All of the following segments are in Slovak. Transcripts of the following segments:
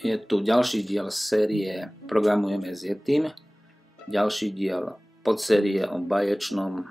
je tu ďalší diel série Programujeme s Yetim, ďalší diel podsérie o baječnom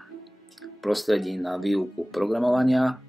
prostredí na výuku programovania.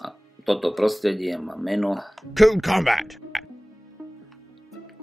A toto prostredie má meno Cool Combat.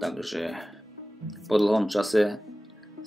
Takže po dlhom čase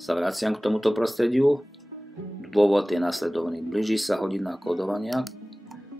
sa vraciam k tomuto prostrediu. Dôvod je nasledovný. Blíži sa hodina kódovania.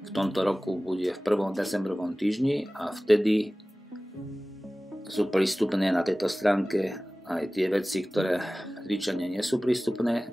V tomto roku bude v 1. decembrovom týždni a vtedy sú prístupné na tejto stránke aj tie veci, ktoré zvyčajne nie sú prístupné,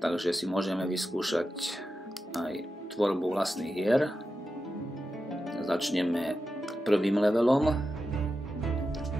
takže si môžeme vyskúšať aj tvorbu vlastných hier. Začneme prvým levelom,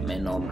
menom,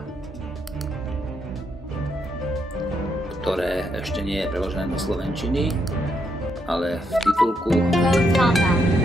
ktoré ešte nie je preložené do slovenčiny, ale v titulku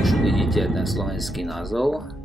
už uvidíte ten slovenský názov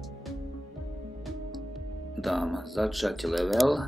dám začať level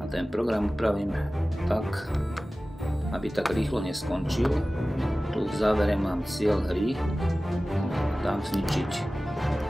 a ten program upravím tak, aby tak rýchlo neskončil. Tu v závere mám cieľ hry, dám zničiť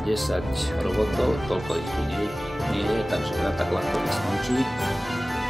10 robotov, toľko ich tu nie, nie je, takže hra tak ľahko neskončí.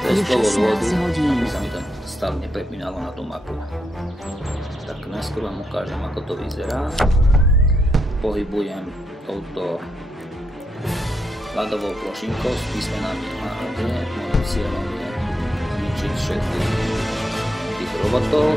To je z toho dôvodu, aby sa mi to stále neprepínalo na tú mapu. Tak najskôr vám ukážem, ako to vyzerá. Pohybujem touto ľadovou plošinkou s písmenami A a D. Mojím cieľom je zničiť všetkých tých robotov.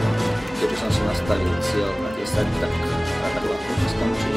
Keďže som si nastavil cieľ na 10, tak a tak ľahko neskončí.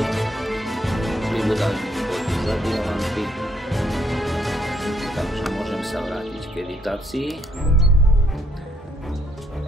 Pribúdam body za diamanty. Takže môžem sa vrátiť k editácii.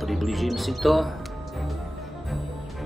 Približím si to.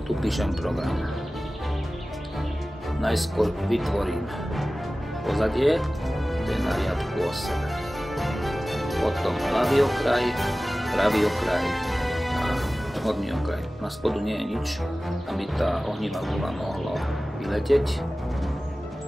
Tu píšem program. Najskôr vytvorím pozadie, to na riadku 8. Potom ľavý okraj, pravý okraj a horný okraj. Na spodu nie je nič, aby tá ohnivá gula mohla vyleteť.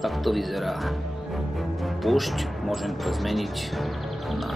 Tak to vyzerá púšť. Môžem to zmeniť na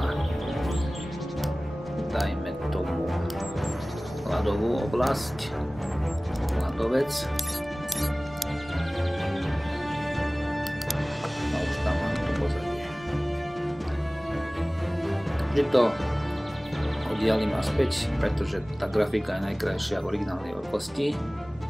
dajme tomu ľadovú oblasť, ľadovec. Vždy to oddialím naspäť, pretože tá grafika je najkrajšia v originálnej veľkosti,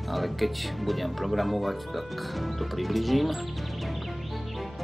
ale keď budem programovať, tak to približím.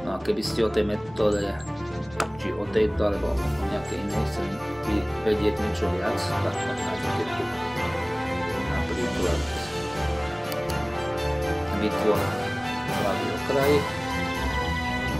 No a keby ste o tej metóde, či o tejto alebo o nejakej inej chceli vedieť niečo viac, tak to nájdete tu. Napríklad vytvor hlavy okraj,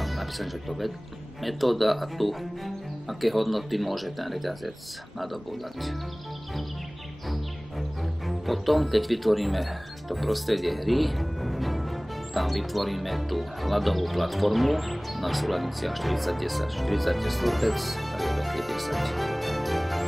mám napísané, že to metóda a tu aké hodnoty môže ten reťazec nadobúdať. Potom, keď vytvoríme to prostredie hry, tam vytvoríme tú ľadovú platformu na súľadniciach 4010, 40 stĺpec a je 10.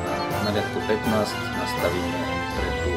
A na riadku 15 nastavíme pre tú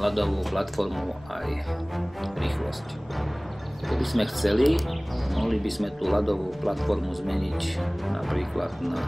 ľadovú platformu aj rýchlosť. Keby sme chceli, mohli by sme tú ľadovú platformu zmeniť napríklad na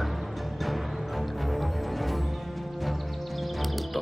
túto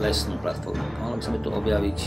lesnú platformu. Mohli by sme tu objaviť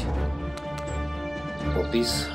popis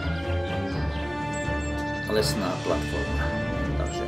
lesná platforma. Takže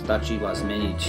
stačí vás zmeniť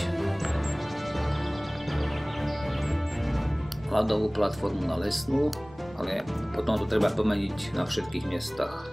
ľadovú platformu na lesnú ale potom to treba pomeniť na všetkých miestach.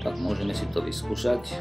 Tak môžeme si to vyskúšať.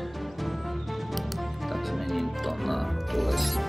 Tak zmením to na lesnú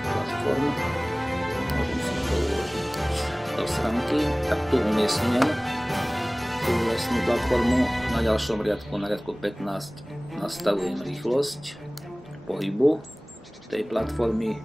platformu. Môžem si to uložiť do stránky. Tak tu umiestňujem tú lesnú platformu. Na ďalšom riadku, na riadku 15, nastavujem rýchlosť pohybu tej platformy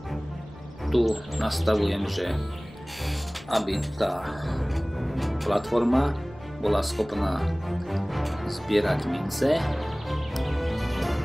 tu nastavujem, že aby tá platforma bola schopná zbierať mince,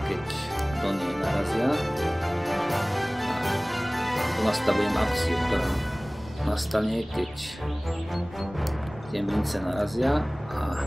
keď do nej narazia. tu nastavujem akciu, ktorá nastane, keď tie mince narazia a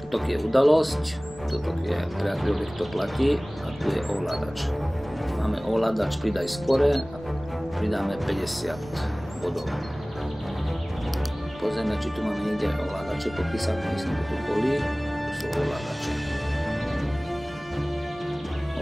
toto je udalosť, toto je priateľ, to platí a tu je ovládač. Máme ovládač pridaj skore a pridáme 50 bodov. Pozrieme, či tu máme niekde ovládače popísané, myslím, že tu boli, tu sú ovládače.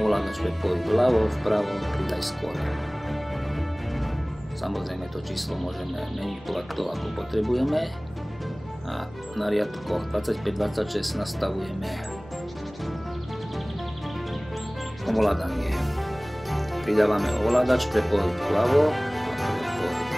Ovládač pre pohyb vľavo, vpravo, pridaj skôr. Samozrejme to číslo môžeme manipulovať to, ako potrebujeme. A na riadko 25-26 nastavujeme ovládanie Pridávame ovládač pre pohyb vľavo a pre pohyb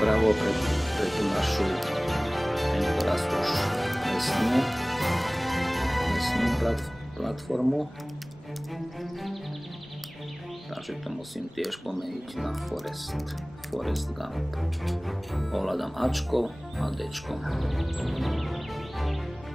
vpravo pre, pre tú našu teraz už lesnú, lesnú platformu takže to musím tiež pomeniť na Forest, Forest Gump. Ovládam Ačko a Dčko.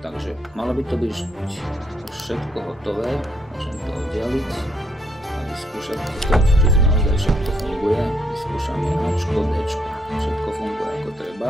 Takže malo by to byť všetko hotové, môžem to oddialiť vyskúšať to, či to naozaj všetko funguje. Vyskúšame Ačko, Dčko, všetko funguje ako treba.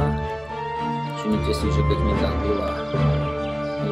Všimnite si, že keď mi tá gula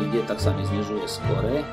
ide, tak sa mi znižuje skore,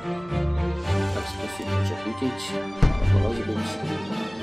tak skúsim niečo chytiť alebo rozbiť.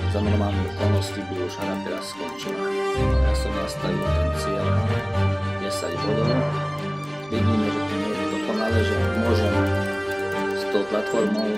Za normálne okolnosti by už hra teraz skončila. Ja som nastavil ten cieľ 10 bodov. Vidíme, že to nie je dokonalé, že môžem s tou platformou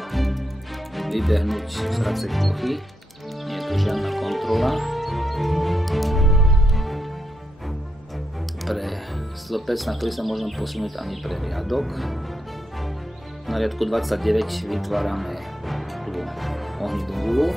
vybehnúť z hracej plochy. Nie je tu žiadna kontrola. Pre stĺpec, na ktorý sa môžem posunúť ani pre riadok. Na riadku 29 vytvárame tú ohnivú gulu,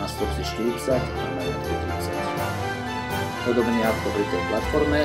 na stĺpci 40 a na riadku 30. Podobne ako pri tej platforme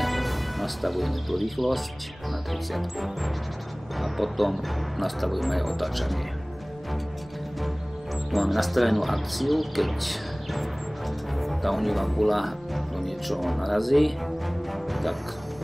nastavujeme tú rýchlosť na 30 a potom nastavujeme aj otáčanie. Máme nastavenú akciu, keď tá ohnivá gula do niečoho narazí, tak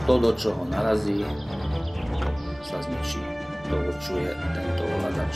to, do čoho narazí, sa zničí to určuje tento ovládač.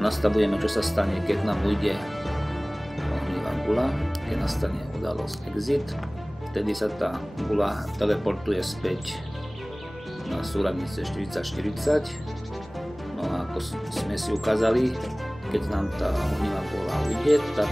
Nastavujeme, čo sa stane, keď nám ujde ohnívá gula, keď nastane udalosť exit, vtedy sa tá gula teleportuje späť na súradnice 4040. No ako sme si ukázali, keď nám tá ohnívá gula ujde, tak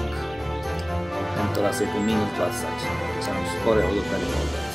tento raz je tu minus 20, sa nám skore odoberilo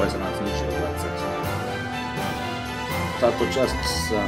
skôr sa nám znižil 20. Táto časť sa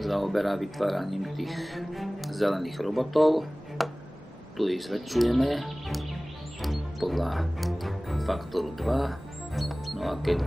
zaoberá vytváraním tých zelených robotov. Tu ich zväčšujeme podľa faktoru 2. No a keď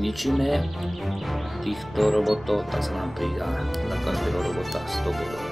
zničíme týchto robotov, tak sa nám pridá na každého robota 100 bodov.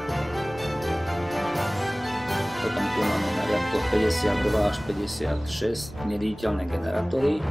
Potom tu máme na riadkoch 52 až 56 neviditeľné generátory,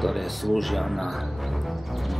ktoré slúžia na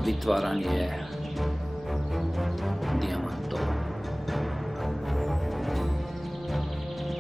vytváranie diamantov.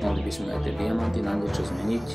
Mohli by sme aj tie diamanty na niečo zmeniť,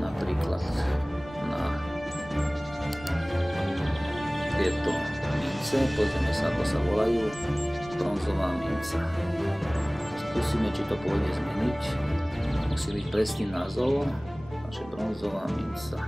napríklad na tieto mince, pozrieme sa ako sa volajú, bronzová minca. Skúsime, či to pôjde zmeniť. Musí byť presný názov. Naše bronzová minca.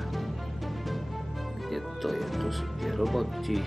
Kde to je? Tu sú tie roboti.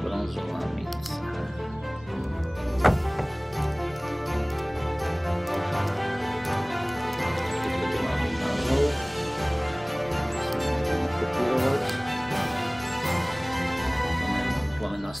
Bronzová minca.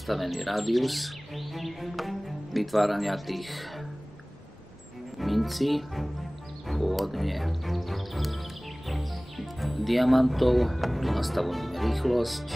Nastavený radius vytvárania tých mincí, pôvodne diamantov, tu nastavujeme rýchlosť,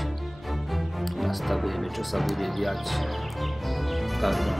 tu nastavujeme čo sa bude diať v každom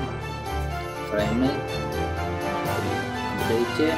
frame. Pri update,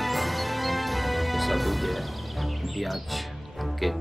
čo sa bude diať keď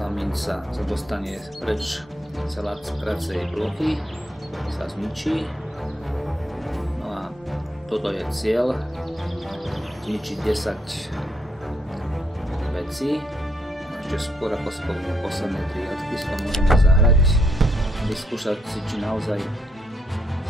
tá minca sa dostane preč celá kracej plochy sa zničí. No a toto je cieľ, zničiť 10 vecí. Ešte skôr ako spolu posledné 3 riadky si to môžeme zahrať, vyskúšať si, či naozaj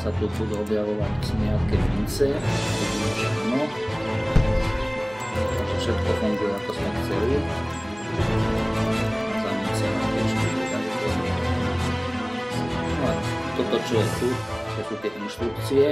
sa tu budú objavovať nejaké mince. Vidíme, že áno. Takže všetko funguje ako sme chceli. Toto, čo je tu, to sú tie inštrukcie,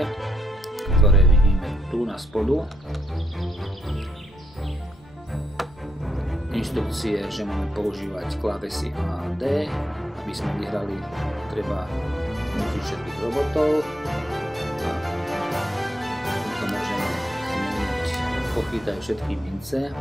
ktoré vidíme tu na spodu. inštrukcie, že máme používať klávesy A a D. Aby sme vyhrali, treba naučiť všetkých robotov. A môžeme zmeniť, pochytať všetky mince.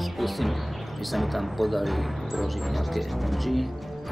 Skúsim, či sa mi tam podarí vložiť nejaké emoji,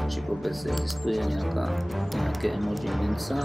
či vôbec existuje nejaká, nejaké emoji minca.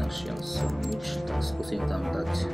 Našiel som nič, tak skúsim tam dať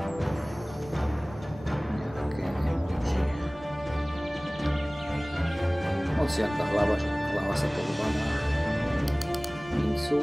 hociaká hlava, hlava sa podobá na mincu.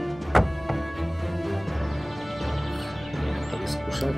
Budeme to vyskúšať.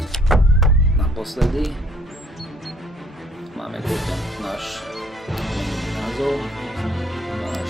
Naposledy máme tu ten náš názov.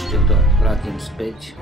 Ešte to vrátim späť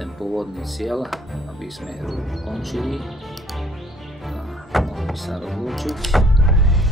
ten pôvodný cieľ, aby sme hru končili a mohli sa rozlúčiť.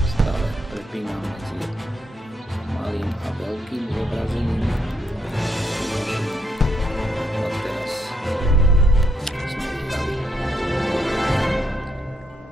Stále prepínam medzi malým a veľkým zobrazením. No teraz sme vyhrali.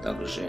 Takže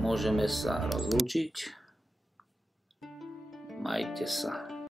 môžeme sa rozlúčiť. Majte sa.